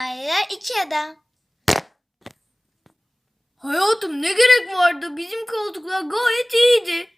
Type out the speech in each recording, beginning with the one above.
Aileler Ikea'da. Hayatım ne gerek vardı? Bizim koltuklar gayet iyiydi.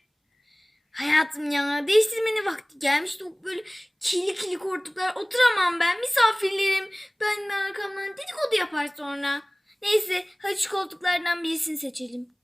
Hayatım ya değiştirmenin vakti gelmiş. Yok böyle kirli kirli koltuklar oturamam ben. Misafirlerim benim arkamdan dedikodu yapar sonra. Neyse hadi şu koltuklardan birisini seçelim.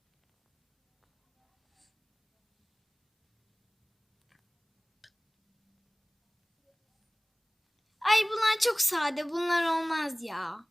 Ay bunlar çok sade. Bunlar olmaz ya.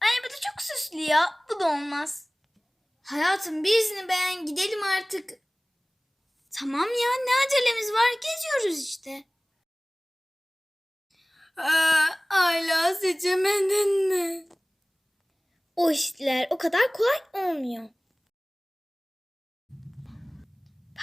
Ay bu da çok süslü ya. Bu da olmaz. Hayatım birisini beğen gidelim artık. Tamam ya ne acelemiz var geziyoruz işte. Aa, hala seçemedin mi? O işler o kadar kolay olmuyor.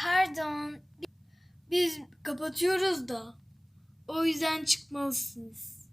Pardon. Biz kapatıyoruz da. O yüzden çıkmalısınız.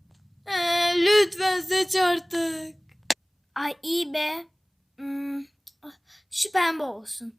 Ee, lütfen seç artık. Ay iyi be. Hmm, ah, Şu pembe olsun.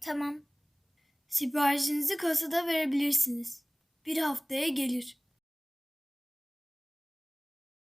Tamam. Siparişinizi kasada verebilirsiniz. Bir haftaya gelir.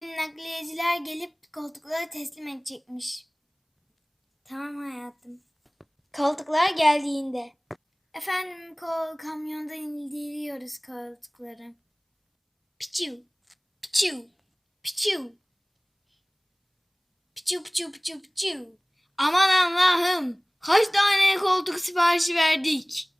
Nakliyeciler gelip koltukları teslim edecekmiş. Tamam hayatım. Koltuklar geldiğinde. Efendim kol kamyondan indiriyoruz koltukları. Piçu, piçu, piçu. Piçu piçu piçu piçu. Aman Allah'ım. Kaç tane koltuk siparişi verdik?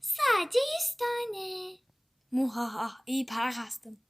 Sadece yüz tane. Muhaha iyi para kastım.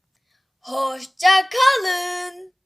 Hoşça kalın.